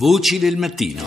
Voci del mattino.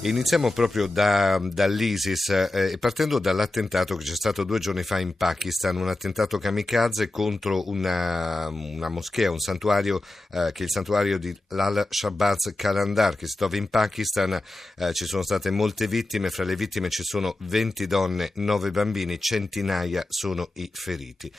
Iniziamo proprio da, dall'ISIS, eh, partendo dall'attentato che c'è stato due giorni fa in Pakistan, un attentato kamikaze contro una, una moschea, un santuario eh, che è il santuario di Lal-Shabazz Kalandar che si trova in Pakistan. Eh, ci sono state molte vittime, fra le vittime ci sono 20 donne, 9 bambini, centinaia sono i feriti.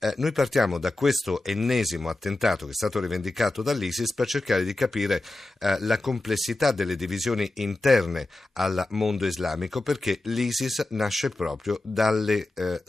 Eh, noi partiamo da questo ennesimo attentato che è stato rivendicato dall'ISIS per cercare di capire eh, la complessità delle divisioni interne al mondo islamico perché l'ISIS nasce proprio dalle eh,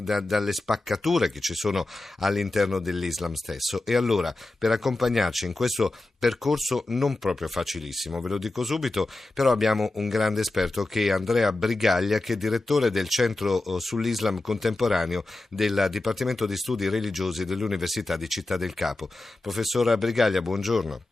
da, dalle spaccature che ci sono all'interno dell'Islam stesso. E allora, per accompagnarci in questo percorso non proprio facilissimo, ve lo dico subito, però abbiamo un grande esperto che è Andrea Brigaglia, che è direttore del Centro eh, sull'Islam contemporaneo del Dipartimento di Studi Religiosi dell'Università di Città del Capo. Professora Brigaglia, buongiorno.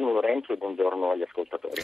Buongiorno Lorenzo e buongiorno agli ascoltatori.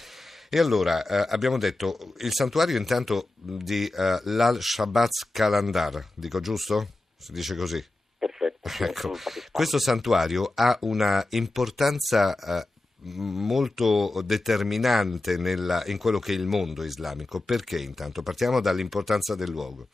E allora, eh, abbiamo detto, il santuario intanto di eh, l'Al Shabazz Kalandar, dico giusto? Si dice così? Perfetto. Ecco. Questo santuario ha una importanza eh, molto determinante nella, in quello che è il mondo islamico. Perché intanto? Partiamo dall'importanza del luogo.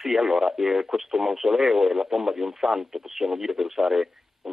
Sì, allora, eh, questo mausoleo è la tomba di un santo, possiamo dire per usare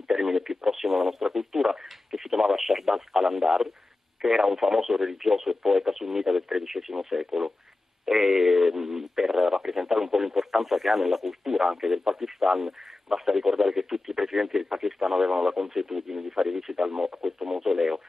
termine più prossimo alla nostra cultura, che si chiamava Shahbaz Kalandar, che era un famoso religioso e poeta sunnita del XIII secolo. E, per rappresentare un po' l'importanza che ha nella cultura anche del Pakistan, basta ricordare che tutti i presidenti del Pakistan avevano la consuetudine di fare visita a questo mausoleo,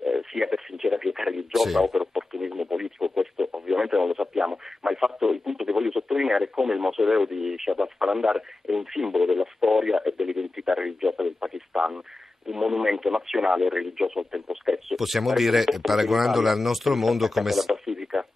eh, sia per sincera pietà religiosa sì. o per opportunismo politico, questo ovviamente non lo sappiamo, ma il, fatto, il punto che voglio sottolineare come il mausoleo di Shahbaz Palandar è un simbolo della storia e dell'identità religiosa del Pakistan un monumento nazionale e religioso al tempo stesso. Possiamo dire, paragonandolo al nostro mondo, come se...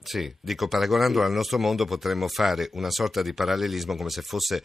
Sì, dico, paragonandolo sì. al nostro mondo potremmo fare una sorta di parallelismo come se fosse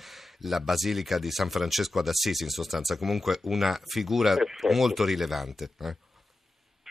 la Basilica di San Francesco ad Assisi, in sostanza, comunque una figura Perfetto. molto rilevante. Eh?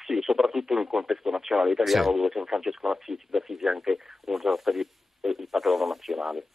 Sì, soprattutto in un contesto nazionale italiano sì. dove San Francesco d'Assisi è anche una sorta di il patrono nazionale.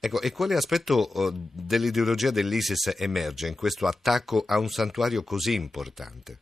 Ecco, e quale aspetto oh, dell'ideologia dell'ISIS emerge in questo attacco a un santuario così importante?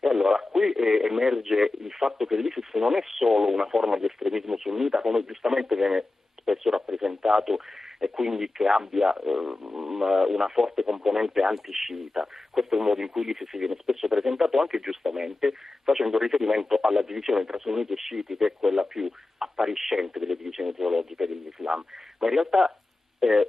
E allora, qui eh, emerge il fatto che l'ISIS non è solo una forma di estremismo sunnita, come giustamente viene spesso rappresentato e quindi che abbia eh, una forte componente antisciita. Questo è un modo in cui l'ISIS viene spesso presentato anche giustamente facendo riferimento alla divisione tra sunniti e sciiti che è quella più appariscente delle divisioni teologiche dell'Islam. Ma in realtà eh,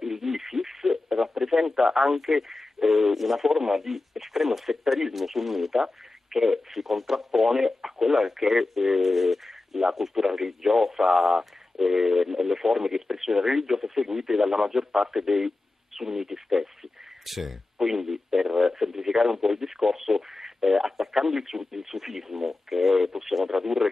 l'ISIS rappresenta anche eh, una forma di estremo settarismo sunnita che si contrappone a quella che è eh, la cultura religiosa eh, le forme di espressione religiosa seguite dalla maggior parte dei sunniti stessi. Sì. Quindi, per semplificare un po' il discorso, eh, attaccando il, il, sufismo, che possiamo tradurre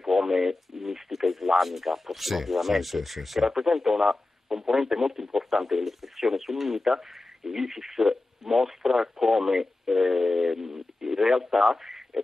come mistica islamica approssimativamente, sì, sì, che rappresenta una componente molto importante dell'espressione sunnita, l'ISIS mostra come eh, in realtà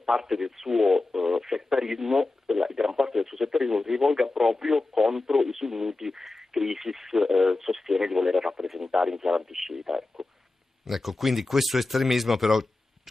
parte del suo uh, settarismo, la gran parte del suo settarismo si rivolga proprio contro i sunniti che ISIS uh, sostiene di voler rappresentare in chiave antisciita. Ecco. Ecco, quindi questo estremismo però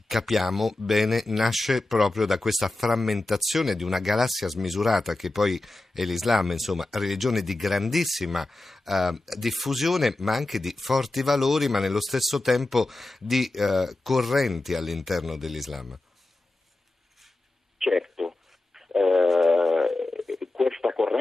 capiamo bene, nasce proprio da questa frammentazione di una galassia smisurata che poi è l'Islam, insomma, religione di grandissima uh, diffusione, ma anche di forti valori, ma nello stesso tempo di uh, correnti all'interno dell'Islam.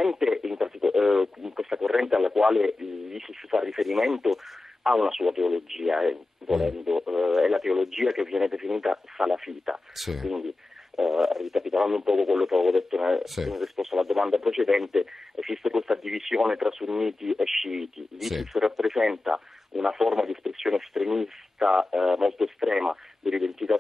corrente, in, eh, in questa corrente alla quale l'ISIS fa riferimento ha una sua teologia, eh, volendo, eh, è la teologia che viene definita salafita. Sì. Quindi, eh, ricapitolando un po' quello che avevo detto nel, sì. in risposta alla domanda precedente, esiste questa divisione tra sunniti e sciiti. L'ISIS sì. rappresenta una forma di espressione estremista eh, molto estrema dell'identità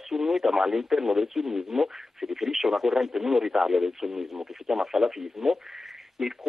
sunnita, ma all'interno del sunnismo si riferisce a una corrente minoritaria del sunnismo che si chiama salafismo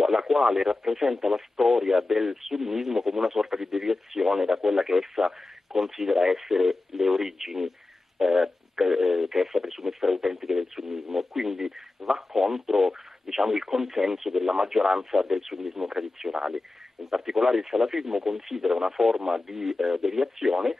la quale rappresenta la storia del sunnismo come una sorta di deviazione da quella che essa considera essere le origini eh, eh, che essa presume essere autentiche del sunnismo e quindi va contro diciamo, il consenso della maggioranza del sunnismo tradizionale. In particolare il salafismo considera una forma di eh, deviazione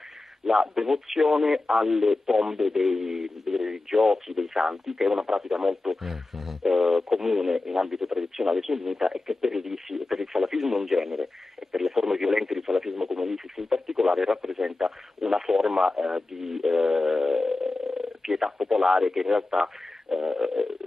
la devozione alle tombe dei, dei religiosi, dei santi, che è una pratica molto mm-hmm. eh, comune in ambito tradizionale sunnita e che per il, per il, salafismo in genere e per le forme violente di salafismo come l'ISIS in particolare rappresenta una forma eh, di eh, pietà popolare che in realtà eh,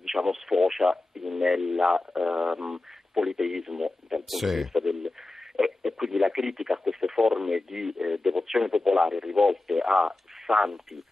diciamo, sfocia nel um, politeismo dal punto sì. di vista del e, e, quindi la critica forme di eh, devozione popolare rivolte a santi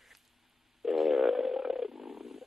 eh,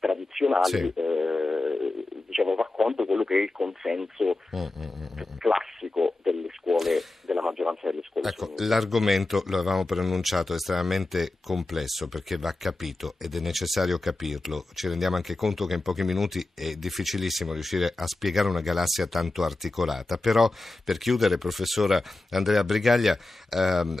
tradizionali sì. eh, diciamo, va contro quello che è il consenso mm, mm, mm, classico delle scuole della maggioranza delle scuole. Ecco, l'argomento, lo avevamo preannunciato, è estremamente complesso perché va capito ed è necessario capirlo. Ci rendiamo anche conto che in pochi minuti è difficilissimo riuscire a spiegare una galassia tanto articolata. Però, per chiudere, professora Andrea Brigaglia, ehm,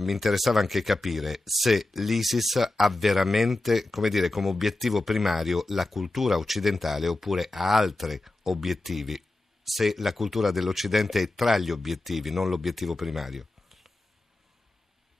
mi interessava anche capire se l'ISIS ha veramente, come dire, come obiettivo primario la cultura occidentale oppure ha altre obiettivi se la cultura dell'Occidente è tra gli obiettivi, non l'obiettivo primario?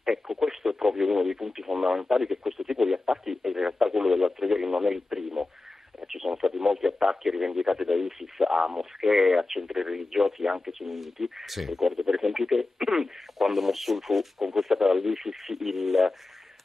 Ecco, questo è proprio uno dei punti fondamentali, che questo tipo di attacchi, in realtà quello dell'altro ieri non è il primo. Eh, ci sono stati molti attacchi rivendicati da ISIS a moschee, a centri religiosi anche sunniti. Sì. Ricordo per esempio che quando Mosul fu conquistata dall'ISIS il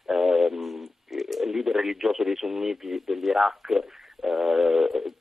ehm, leader religioso dei sunniti dell'Iraq eh,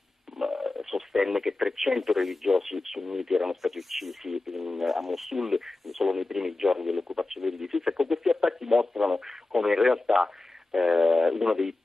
sostenne che 300 religiosi sunniti erano stati uccisi in, a Mosul solo nei primi giorni dell'occupazione dell'ISIS. Ecco, questi attacchi mostrano come in realtà eh, una dei,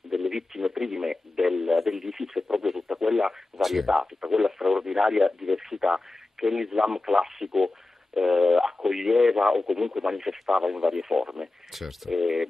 delle vittime prime del, dell'ISIS è proprio tutta quella varietà, sì. tutta quella straordinaria diversità che l'Islam classico eh, accoglieva o comunque manifestava in varie forme. Certo. Eh,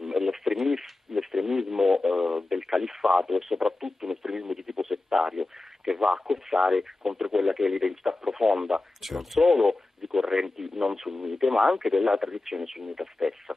l'estremismo eh, del califfato è soprattutto un estremismo di tipo settario che va a cozzare contro quella che è l'identità profonda certo. non solo di correnti non sunnite ma anche della tradizione sunnita stessa.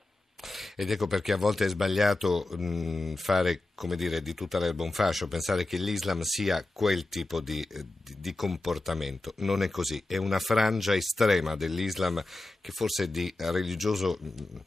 Ed ecco perché a volte è sbagliato mh, fare, come dire, di tutta l'erba un fascio, pensare che l'Islam sia quel tipo di, di, di, comportamento. Non è così, è una frangia estrema dell'Islam che forse di religioso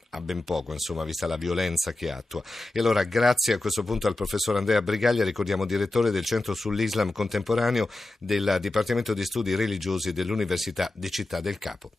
ha ben poco, insomma, vista la violenza che attua. E allora grazie a questo punto al professor Andrea Brigaglia, ricordiamo direttore del Centro sull'Islam Contemporaneo del Dipartimento di Studi Religiosi dell'Università di Città del Capo.